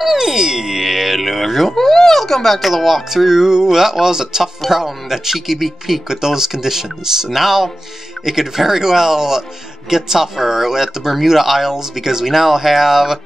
Hello everyone, welcome back to the walkthrough. That was a tough round at Cheeky Beak Peak with those conditions. Now, it could very well get tougher at the Bermuda Isles because we now have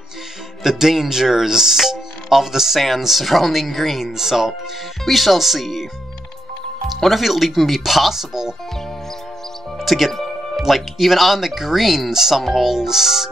the dangers of the sand surrounding green, so we shall see. What if it'll even be possible to get, like, even on the green, some holes,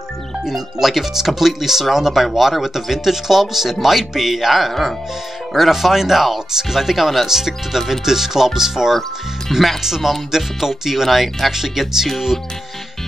in, like if it's completely surrounded by water with the vintage clubs? It might be, I don't know. We're gonna find out, because I think I'm gonna stick to the vintage clubs for maximum difficulty when I actually get to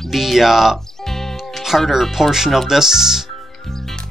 the uh, harder portion of this.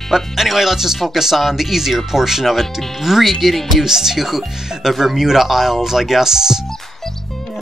But anyway, let's just focus on the easier portion of it, re-getting used to the Bermuda Isles, I guess.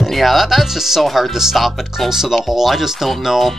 Yeah, that, that's just so hard to stop it close to the hole, I just don't know.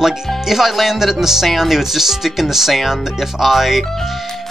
Like, if I landed it in the sand, it would just stick in the sand. If I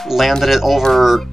landed it over,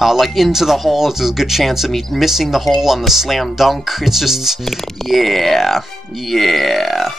uh, like, into the hole, there's a good chance of me missing the hole on the slam dunk. It's just, yeah, yeah.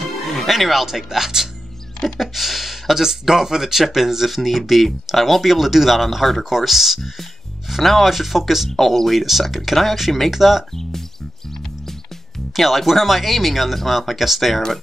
anyway, I'll take that. I'll just go for the chip-ins if need be. I won't be able to do that on the harder course. For now, I should focus... Oh, wait a second. Can I actually make that? Yeah, like, where am I aiming on the... Well, I guess there, but...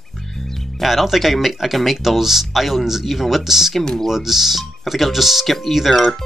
Yeah, I don't think I can make, I can make those islands even with the skimming woods. I think it'll just skip either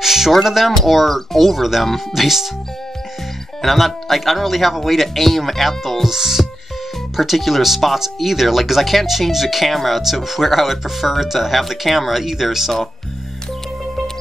short of them or over them, based... And I'm not... I, I don't really have a way to aim at those particular spots either, like, because I can't change the camera to where I would prefer to have the camera either, so...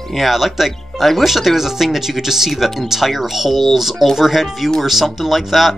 Yeah, I like that. I wish that there was a thing that you could just see the entire hole's overhead view or something like that,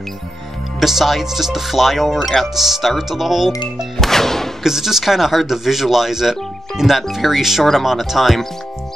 besides just the flyover at the start of the hole. Because it's just kind of hard to visualize it in that very short amount of time.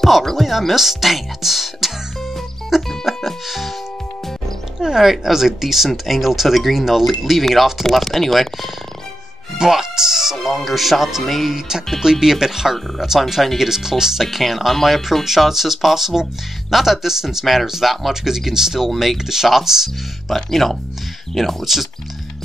Oh, really? I missed? Dang it. Alright, that was a decent angle to the green, though, leaving it off to the left anyway. But a longer shot may technically be a bit harder. That's why I'm trying to get as close as I can on my approach shots as possible. Not that distance matters that much, because you can still make the shots, but, you know, you know, it's just...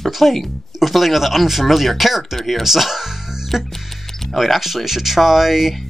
We're playing... We're playing with an unfamiliar character here, so... oh, wait, actually, I should try...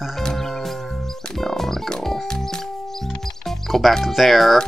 Uh, no, I want to go go back there,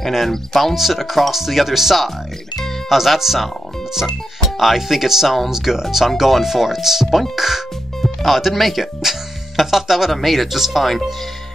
and then bounce it across the other side. How's that sound? Not, I think it sounds good, so I'm going for it. Boink! Oh, it didn't make it. I thought that would have made it just fine.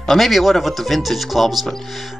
Well, maybe it would have with the vintage clubs, but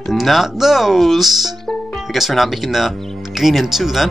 not those. I guess we're not making the green in two then.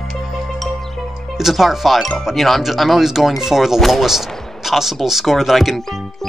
It's a part five though, but you know, I'm just, I'm always going for the lowest possible score that I can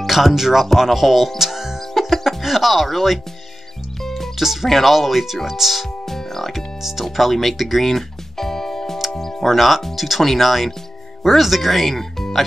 conjure up on a hole. oh, really? just ran all the way through it. Well, I could still probably make the green. Or not. 229. Where is the green? I,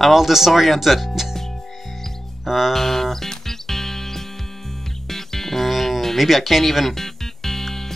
I'm all disoriented. uh, mm, maybe I can't even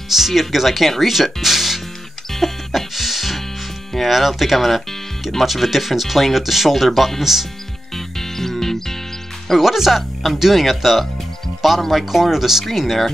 see it because I can't reach it. yeah, I don't think I'm gonna get much of a difference playing with the shoulder buttons. Hmm. Wait, what is that I'm doing at the bottom right corner of the screen there.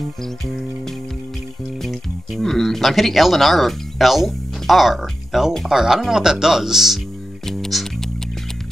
Hmm, I'm hitting L and R. L? R. L, R. I don't know what that does.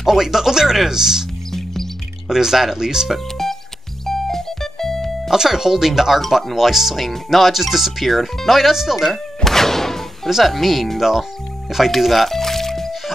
oh wait, oh there it is! Well, there's that at least, but... I'll try holding the R button while I swing. No, it just disappeared. No, wait, that's still there. What does that mean, though, if I do that?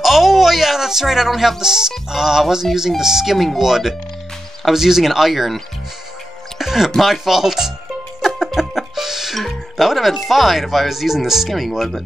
Oh, yeah, that's right, I don't have the... Uh, I wasn't using the skimming wood. I was using an iron. My fault. that would have been fine if I was using the skimming wood, but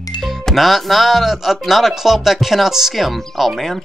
not not a, a not a club that cannot skim. Oh man.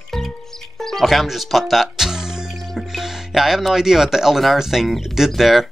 Okay, I'm just put that. yeah, I have no idea what the L and R thing did there.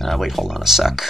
Uh, wait, hold on a sec.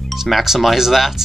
Let's maximize that.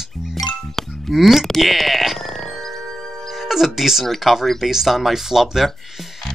Mm, yeah! That's a decent recovery based on my flub there.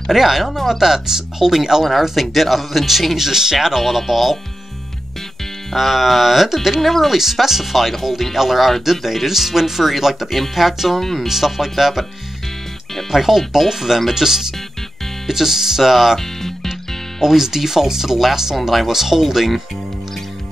But yeah, I don't know what that holding L and R thing did other than change the shadow of the ball. Uh, they never really specified holding L or R, did they? They just went for like the impact zone and stuff like that. But if I hold both of them, it just it just uh, always defaults to the last one that I was holding.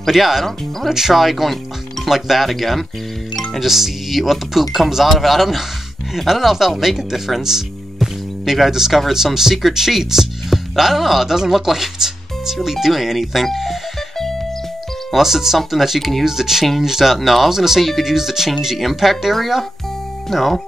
But yeah, I don't. I'm gonna try going like that again and just see what the poop comes out of it. I don't know. I don't know if that'll make a difference. Maybe I discovered some secret cheats. But I don't know, it doesn't look like it's, it's really doing anything. Unless it's something that you can use to change the... No, I was going to say you could use to change the impact area? No.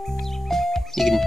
You can...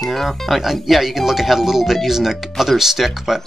No. I, I, yeah, you can look ahead a little bit using the other stick, but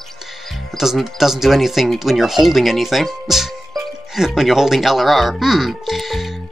it doesn't doesn't do anything when you're holding anything. when you're holding LRR. Hmm.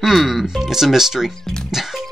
Hmm. It's a mystery.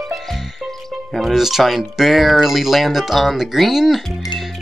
I'm gonna just try and barely land it on the green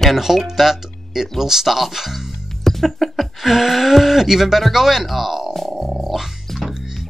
and hope that it will stop. Even better go in. Oh.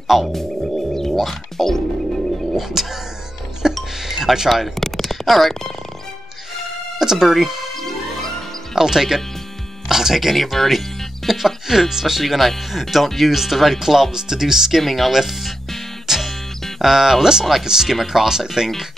Oh. Oh. I tried. Alright. That's a birdie. I'll take it. I'll take any birdie. Especially when I don't use the red clubs to do skimming with. Uh, well, this one I could skim across, I think.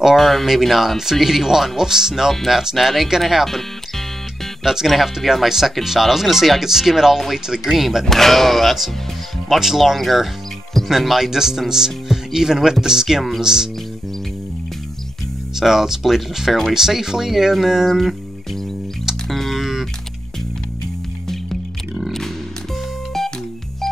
Or maybe not. I'm 381. Whoops. Nope, that's, that ain't gonna happen. That's gonna have to be on my second shot. I was gonna say I could skim it all the way to the green, but no, that's much longer than my distance, even with the skims. So let's blade it fairly safely, and then... Hmm,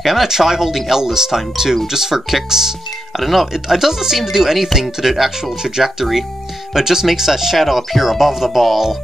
Okay, I'm gonna try holding L this time too, just for kicks. I don't know, it, it doesn't seem to do anything to the actual trajectory, but just makes that shadow appear above the ball.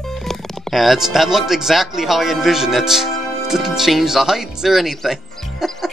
Yeah, it's, that looked exactly how I envisioned it. didn't change the heights or anything.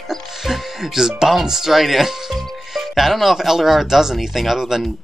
just bounced right in. I don't know if LRR does anything other than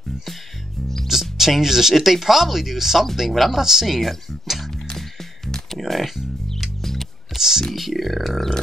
just changes it. They probably do something, but I'm not seeing it. anyway, let's see here.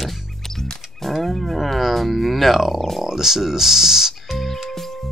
Uh, no, this is.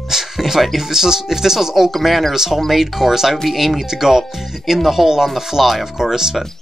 if I if this was if this was Oak Manor's homemade course, I would be aiming to go in the hole on the fly, of course. But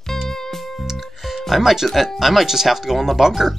I might just I might just have to go in the bunker.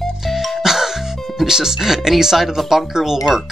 it's just any side of the bunker will work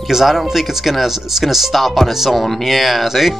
because I don't think it's gonna it's gonna stop on its own. Yeah, see.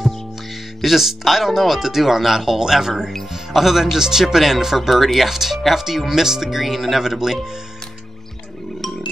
It's just, I don't know what to do on that hole, ever. Other than just chip it in for birdie after, after you miss the green, inevitably.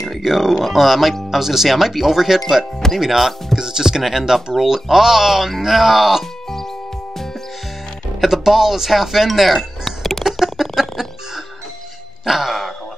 There we go. Uh, I might. I was gonna say I might be overhit, but maybe not because it's just gonna end up rolling. Oh no! the ball is half in there. ah,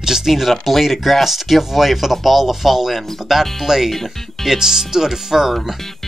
I just needed a blade of grass to give way for the ball to fall in, but that blade, it stood firm.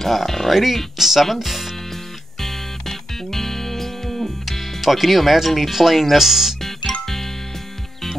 Alrighty, seventh. Oh, can you imagine me playing this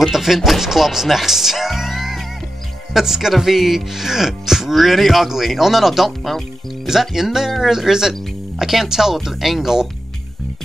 with the vintage clubs next? It's gonna be pretty ugly. Oh, no, no, don't... Well, is that in there, or is it... I can't tell with the angle.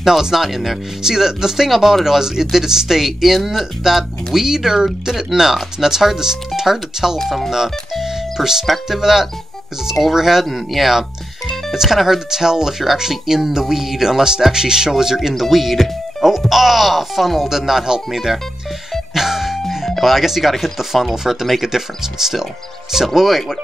No, it's not in there. See, the, the thing about it was, it, did it stay in that weed, or did it not? And that's hard to, hard to tell from the perspective of that, because it's overhead, and yeah. It's kind of hard to tell if you're actually in the weed, unless it actually shows you're in the weed. Oh, ah! Oh, funnel did not help me there. well, I guess you gotta hit the funnel for it to make a difference, but still. Still, wait, wait, what?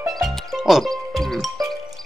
Oh, hmm.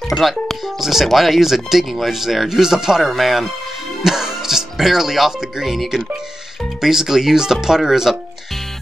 What did I... I was gonna say, why did I use a digging wedge there? Use the putter, man! Just barely off the green. You can basically use the putter as a...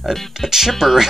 a, a chipper.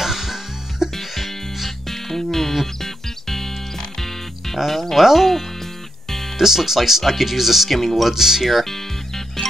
hmm. Uh, well... This looks like I could use the Skimming Woods here.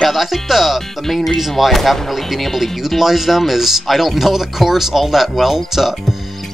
Yeah, I think the, the main reason why I haven't really been able to utilize them is I don't know the course all that well to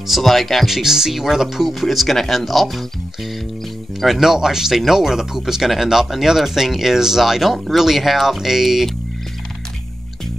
so that I can actually see where the poop is going to end up. Or no, I should say know where the poop is going to end up. And the other thing is I don't really have a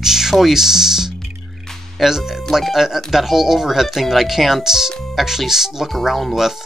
choice as like a, that whole overhead thing that I can't actually look around with.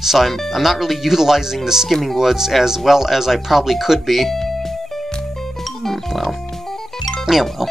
So I'm, I'm not really utilizing the skimming woods as well as I probably could be. Well. Yeah, well.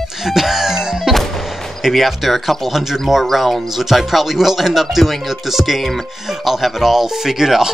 Maybe after a couple hundred more rounds, which I probably will end up doing with this game, I'll have it all figured out.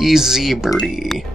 easy birdie.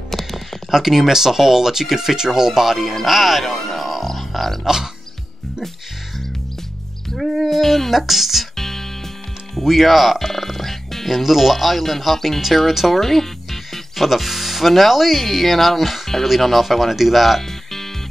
How can you miss a hole that you can fit your whole body in? I don't know. I don't know. next we are in little island hopping territory for the finale, and I don't, I really don't know if I want to do that.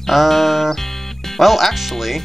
Uh, well, actually,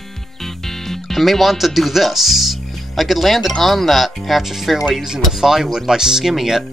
I may want to do this. I could land it on that patch of fairway using the plywood by skimming it.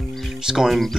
Just going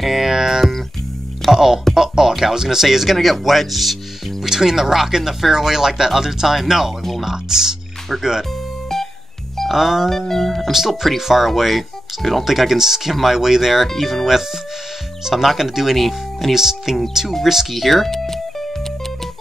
and... Uh-oh. Uh oh, okay, I was gonna say, is it gonna get wedged between the rock and the fairway like that other time? No, it will not. We're good. Uh, I'm still pretty far away, so I don't think I can skim my way there, even with... So I'm not gonna do any anything too risky here.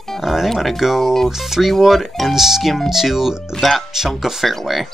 Uh, I'm gonna go three wood and skim to that chunk of fairway.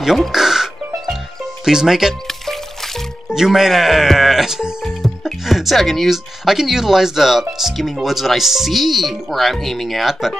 Yonk! Please make it. You made it! see, I can use I can utilize the skimming woods when I see where I'm aiming at, but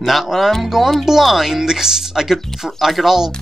not when I'm going blind. Because I could I could all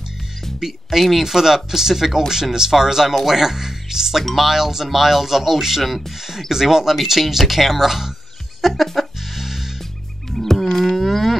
be aiming for the Pacific Ocean as far as I'm aware. Just like miles and miles of ocean because they won't let me change the camera. oh,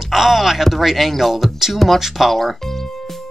I had the right angle, but too much power.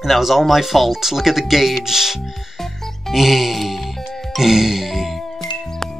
And that was all my fault. Look at the gauge.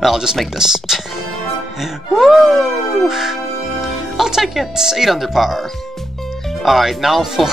Well, I'll just make this. Woo! I'll take it. Eight under par. Alright, now for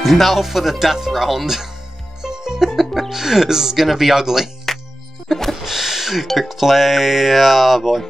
now for the death round. this is gonna be ugly. Quick play, oh boy.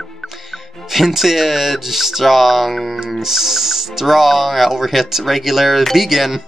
Vintage, strong, strong, overhit, regular, begin.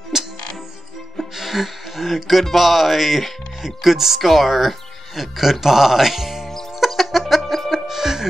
Goodbye, good score, goodbye.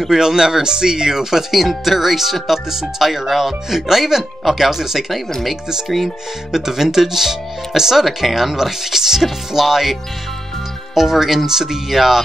We'll never see you for the duration of this entire round. Can I even... Okay, I was gonna say, can I even make the screen with the vintage? I sorta can, but I think it's just gonna fly over into the, uh,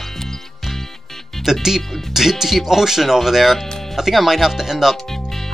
the deep, deep ocean over there. I think I might have to end up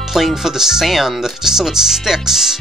playing for the sand, just so it sticks.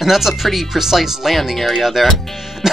And that's a pretty precise landing area there.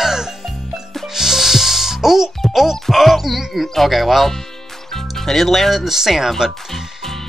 oh, oh, oh! Okay, well, I did land it in the sand, but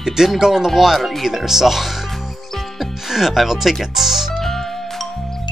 it didn't go in the water either, so I will take it.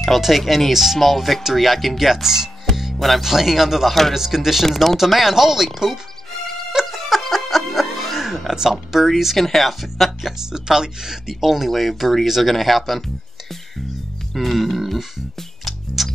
I will take any small victory I can get when I'm playing under the hardest conditions known to man. Holy poop! That's how birdies can happen, I guess. It's probably the only way birdies are gonna happen. Hmm.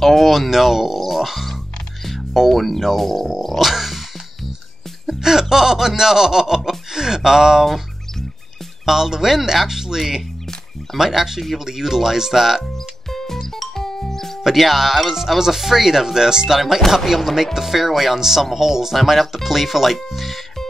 Oh no. Oh no. oh no! Um, uh, the wind actually, I might actually be able to utilize that. But yeah, I was I was afraid of this, that I might not be able to make the fairway on some holes, and I might have to play for like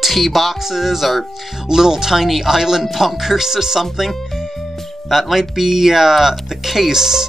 tee boxes or little tiny island bunkers or something. That might be uh, the case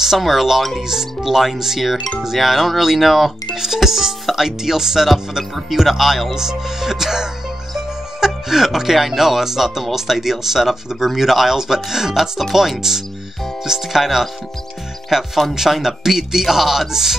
somewhere along these lines here. Because, yeah, I don't really know if this is the ideal setup for the Bermuda Isles. okay, I know it's not the most ideal setup for the Bermuda Isles, but that's the point. Just to kind of have fun trying to beat the odds.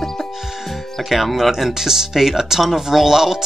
okay, I'm going to anticipate a ton of rollout.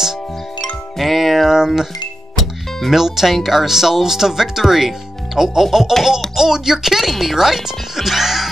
And... Mill tank ourselves to victory! Oh, oh, oh, oh, oh, oh, you're kidding me, right?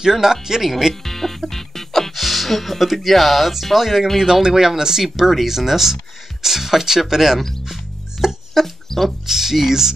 You're not kidding me. I think, yeah, that's probably going to be the only way I'm going to see birdies in this. if I chip it in. oh, jeez.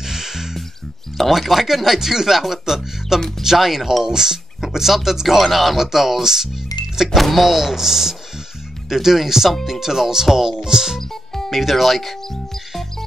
Why, why couldn't I do that with the, the giant holes? With something's going on with those. I think the moles. They're doing something to those holes. Maybe they're like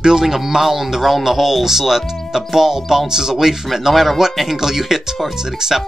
building a mound around the hole so that the ball bounces away from it no matter what angle you hit towards it except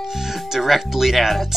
directly at it.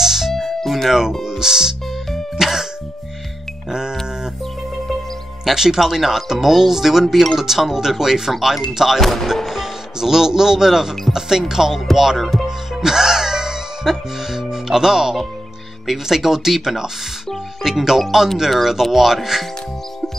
Who knows? uh, actually, probably not. The moles, they wouldn't be able to tunnel their way from island to island. There's a little, little bit of a thing called water. Although, maybe if they go deep enough, they can go under the water.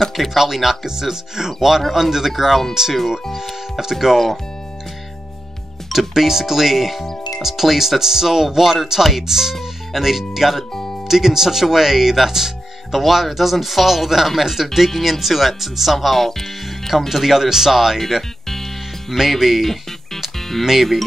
okay, probably not, because there's water under the ground, too. I Have to go to basically this place that's so watertight, and they gotta dig in such a way that the water doesn't follow them as they're digging into it and somehow come to the other side. Maybe. Maybe.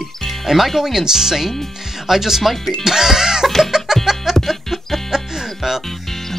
Am I going insane? I just might be. well,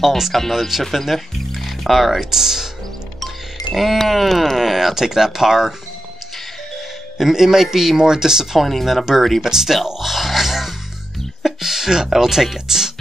almost got another chip in there. Alright. Mm, I'll take that par. It, it, might be more disappointing than a birdie, but still. I will take it.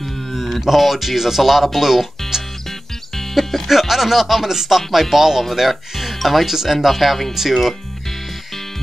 Mm, oh, jeez, that's a lot of blue. I don't know how I'm going to stop my ball over there. I might just end up having to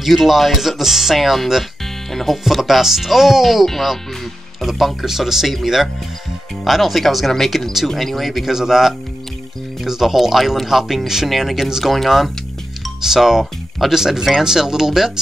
utilize the sand and hope for the best. Oh! Well, mm, the bunker sort of saved me there. I don't think I was going to make it in two anyway because of that. Because the whole island hopping shenanigans going on. So, I'll just advance it a little bit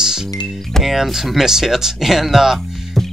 and miss hit. And, uh,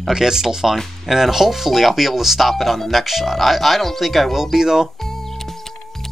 okay, it's still fine. And then hopefully I'll be able to stop it on the next shot. I, I don't think I will be, though.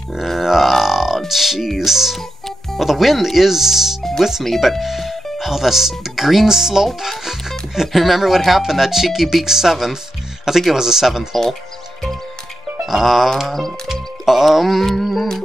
Oh, jeez. Well, the wind is with me, but... Oh, that's the green slope? Remember what happened that Cheeky Beak 7th? I think it was the 7th hole. Uh... Um...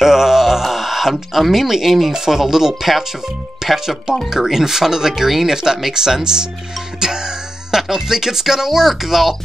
Uh, I'm, I'm mainly aiming for the little patch of patch of bunker in front of the green, if that makes sense. I don't think it's gonna work, though.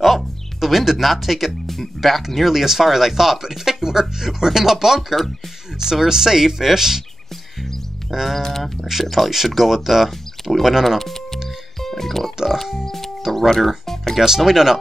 oh, the wind did not take it back nearly as far as I thought, but hey, we're, we're in the bunker, so we're safe-ish. Uh, actually, I probably should go with the... Wait, wait no, no, no. I go with the, the rudder, I guess. No, wait, no, no.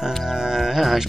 Uh,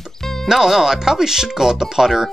no, no, I probably should go with the putter.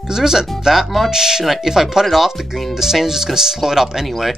Because there isn't that much, and I, if I put it off the green, the sand's just going to slow it up anyway.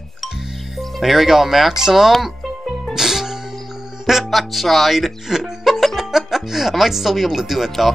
here we go, maximum. I tried. I might still be able to do it, though.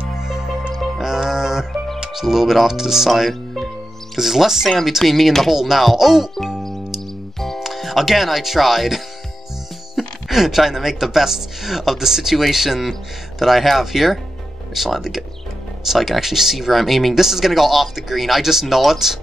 Uh, just a little bit off to the side. Because there's less sand between me and the hole now. Oh! Again, I tried. Trying to make the best of the situation that I have here. I just wanted to get... So I can actually see where I'm aiming. This is gonna go off the green, I just know it.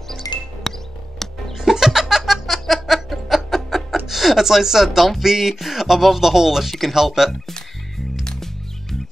That's why I said, don't be above the hole if you can help it.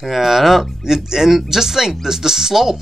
Yeah, I don't, it, and just think, this the slope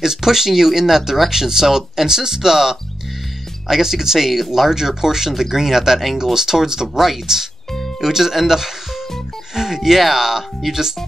is pushing you in that direction, so, and since the, I guess you could say, larger portion of the green at that angle is towards the right, it would just end up, yeah, you just,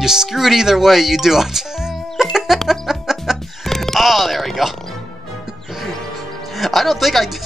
you're screwed either way you do it. oh, there we go. I don't think I did,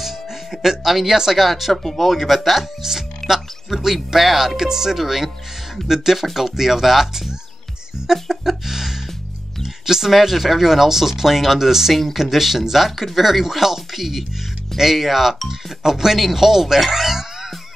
I mean, yes, I got a triple bogey, but that's not really bad, considering the difficulty of that. Just imagine if everyone else was playing under the same conditions. That could very well be a, uh, a winning hole there.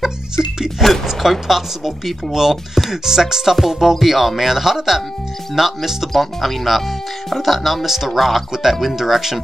It's quite possible people will sextuple bogey. Oh man, how did that not miss the bunk? I mean, uh, how did that not miss the rock with that wind direction?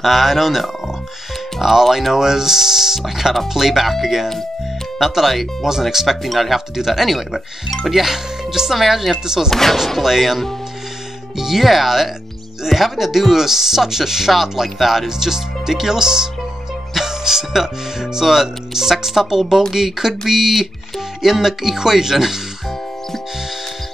I don't know. All I know is I gotta play back again. Not that I wasn't expecting that I'd have to do that anyway, but but yeah, just imagine if this was match play and yeah, having to do such a shot like that is just ridiculous. So, so a sextuple bogey could be in the equation.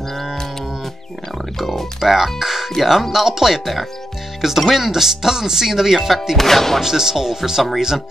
uh, yeah, I'm gonna go back. Yeah, i will play it there. Because the wind doesn't seem to be affecting me that much this hole for some reason.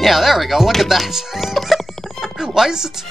Yeah, there we go, look at that! Why is it...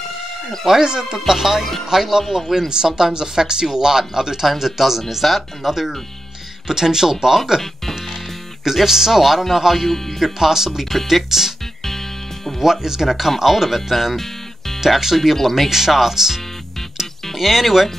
Why is it that the high high level of wind sometimes affects you a lot and other times it doesn't? Is that another potential bug? Because if so, I don't know how you, you could possibly predict what is going to come out of it then to actually be able to make shots. Anyway,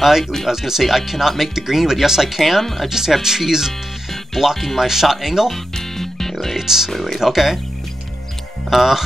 I, I was going to say I cannot make the green, but yes I can. I just have trees blocking my shot angle. Wait, wait, wait, wait, okay. Uh,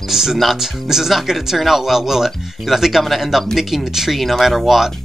this is not this is not going to turn out well, will it? Because I think I'm going to end up nicking the tree no matter what.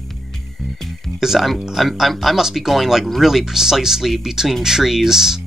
Because I'm, I'm I'm I must be going like really precisely between trees.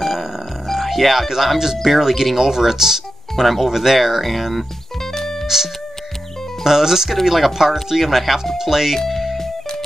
Uh, yeah, because I'm just barely getting over it when I'm over there, and uh, is this going to be like a par three? I'm going to have to play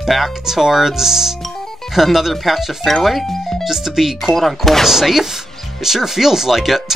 back towards another patch of fairway just to be quote unquote safe. It sure feels like it.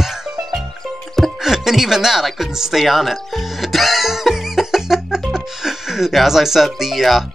and even that, I couldn't stay on it. Yeah, as I said, the uh,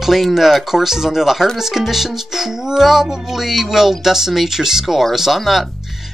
playing the courses under the hardest conditions probably will decimate your score, so I'm not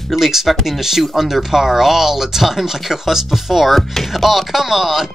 really expecting to shoot under par all the time like I was before. Oh, come on!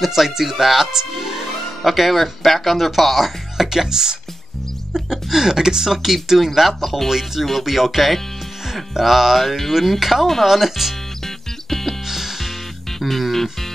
As I do that. Okay, we're back under par, I guess. I guess if I keep doing that the whole way through, we'll be okay. I wouldn't count on it. hmm.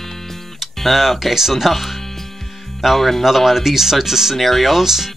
Okay, so now, now we're in another one of these sorts of scenarios.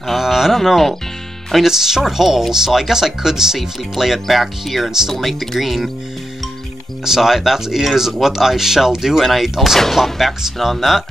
Uh, I don't know. I mean, it's a short hole, so I guess I could safely play it back here and still make the green. So I, that is what I shall do, and I also plop backspin on that.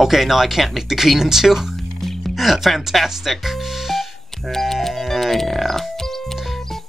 Okay, now I can't make the green in two. Fantastic. Uh, yeah.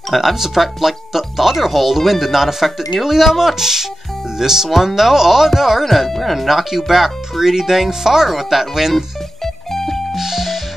I'm surprised, like, the, the other hole, the wind did not affect it nearly that much. This one, though, oh no, we're gonna, we're gonna knock you back pretty dang far with that wind.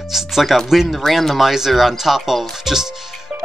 it's like a wind randomizer on top of just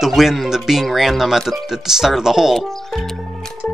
the wind being random at the, at the start of the hole.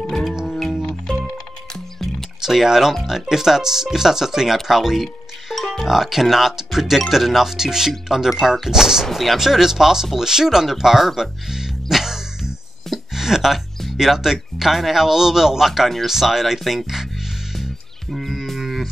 Mm. So yeah, I don't. If that's if that's a thing, I probably uh, cannot predict it enough to shoot under par consistently. I'm sure it is possible to shoot under par, but uh, you'd have to kind of have a little bit of luck on your side, I think. Mm,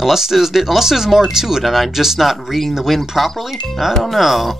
unless there's unless there's more to it, and I'm just not reading the wind properly. I don't know.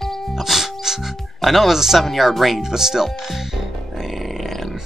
I know it was a seven-yard range, but still. And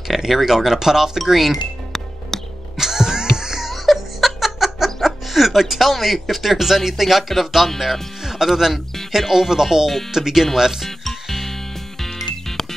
okay, here we go. We're gonna put off the green. like, tell me if there's anything I could have done there, other than hit over the hole to begin with.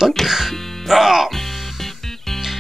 Dunk. Oh. Ah!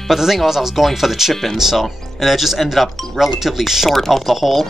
But the thing was, I was going for the chip in, so... And I just ended up relatively short of the hole.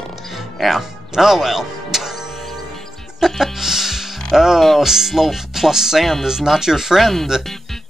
Yeah. Oh well. oh, slope plus sand is not your friend.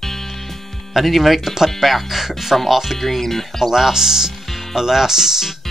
I didn't even make the putt back from off the green. Alas. Alas.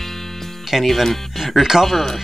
Can't even recover.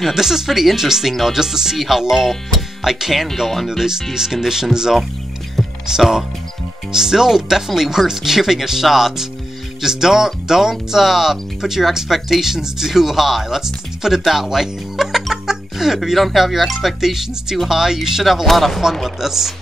this is pretty interesting, though, just to see how low I can go under this, these conditions, though. So, still definitely worth giving a shot. Just don't don't uh, put your expectations too high. Let's put it that way. if you don't have your expectations too high, you should have a lot of fun with this.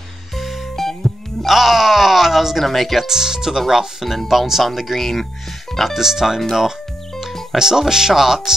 Ah, oh, I was gonna make it to the rough and then bounce on the green. Not this time, though. I still have a shot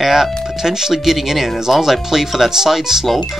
at potentially getting in, as long as I play for that side slope.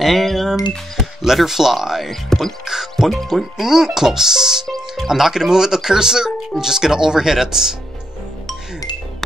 And let her fly. Boink, boink, boink. Mm, close. I'm not to move it the cursor. I'm just to overhit it.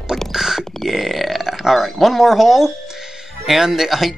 Boink. Yeah. Alright, one more hole. And I...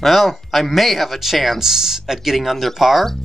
Well, I may have a chance at getting under par.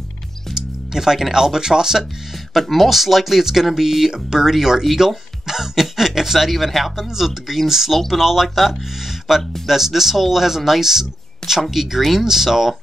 If I can albatross it. But most likely it's to be birdie or eagle. if that even happens with the green slope and all like that. But this, this hole has a nice chunky green, so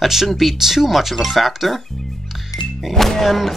that shouldn't be too much of a factor. And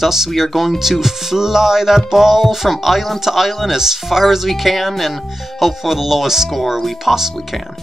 thus we are going to fly that ball from island to island as far as we can and hope for the lowest score we possibly can.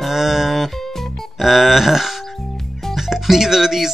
Uh, uh, neither of these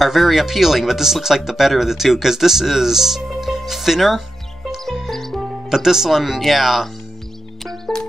are very appealing, but this looks like the better of the two, because this is thinner, but this one, yeah.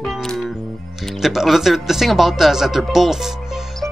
Mm, but the thing about that is that they're both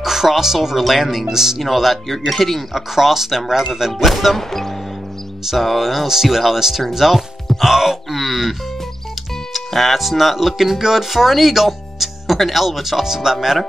crossover landings, you know, that you're, you're hitting across them rather than with them. So, we'll see what, how this turns out. Oh, mm, that's not looking good for an eagle. or an albatross, for that matter.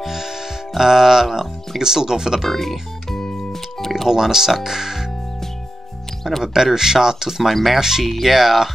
Uh, well, I can still go for the birdie. Wait, hold on a sec. Might have a better shot with my Mashie, yeah.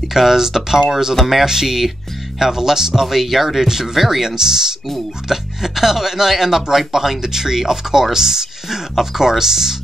Because the powers of the Mashie have less of a yardage variance. Ooh, and I end up right behind the tree, of course. Of course.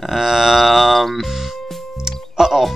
Um... Uh-oh.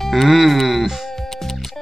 Mmm.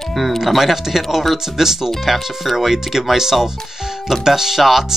Hmm, I might have to hit over to this little patch of fairway to give myself the best shot.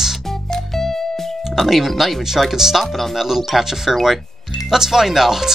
I'm not even, not even sure I can stop it on that little patch of fairway. Let's find out.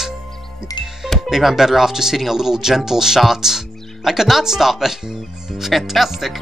Maybe I'm better off just hitting a little gentle shot. I could not stop it. Fantastic.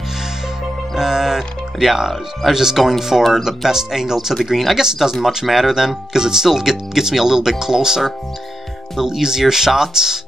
Uh, yeah, I was just going for the best angle to the green. I guess it doesn't much matter then, because it still get, gets me a little bit closer. A little easier shot.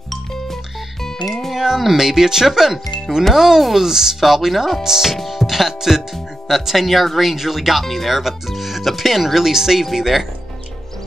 And maybe a chip in. Who knows? Probably not. That did, that 10 yard range really got me there, but the, the pin really saved me there.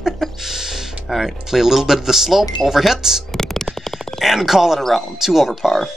Alright, play a little bit of the slope, overhit. And call it a round. Two over par.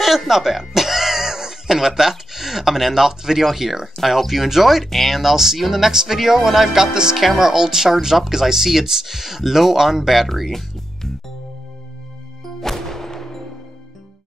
Eh, not bad. and with that, I'm gonna end off the video here. I hope you enjoyed, and I'll see you in the next video when I've got this camera all charged up because I see it's low on battery.